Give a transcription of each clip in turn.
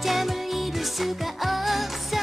잠을 이룰 수가 없어.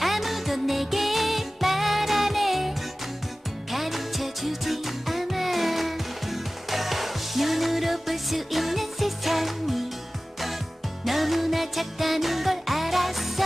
아무도 내게 말 안 해. 가르쳐주지 않아. 눈으로 볼 수 있는 세상이 너무나 작다는 걸 알았어.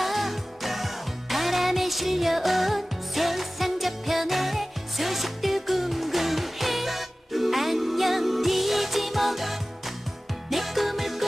바람에 실려온 세상 저편에 소식도 궁금해. 안녕 디지몬. 내 꿈을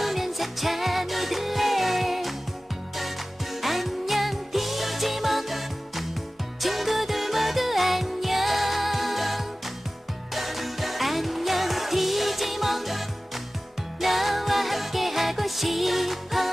keep.